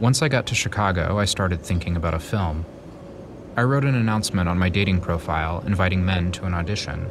Once I got to Chicago, I started thinking about a film. I wrote an announcement on my dating profile inviting men to an audition.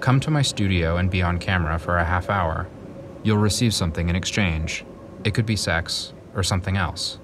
Come to my studio and be on camera for a half hour. You'll receive something in exchange. It could be sex or something else.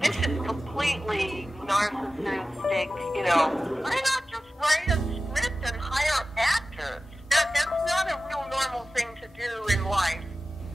This is completely narcissistic, you know. Why not just write a script and hire actors? That, that's not a real normal thing to do in life.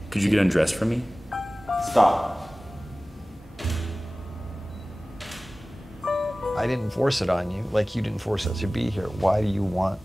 Could you get undressed for me? Stop. I didn't force it on you, like you didn't force us to be here. Why do you want?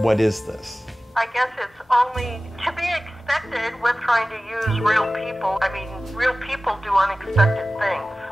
What is this? I guess it's only to be expected with trying to use real people. I mean, real people do unexpected things.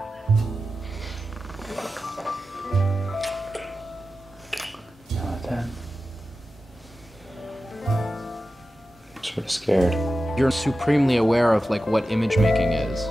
I'm sort of scared. You're supremely aware of like what image making is.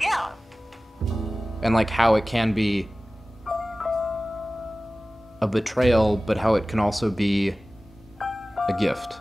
Yeah. And like how it can be a betrayal, but how it can also be a gift.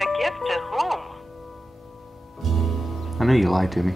A gift to whom? I know you lied to me.